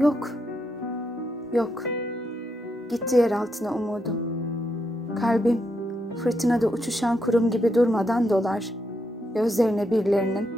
Yok. Yok. Gitti yer altına umudum. Kalbim fırtınada uçuşan kurum gibi durmadan dolar. Gözlerine birilerinin.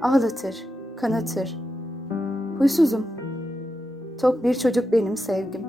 Ağlatır, kanatır. Huysuzum. Tok bir çocuk benim sevgim.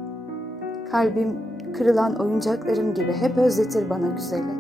Kalbim kırılan oyuncaklarım gibi hep özletir bana güzeli.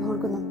Yorgunum,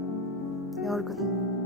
yorgunum.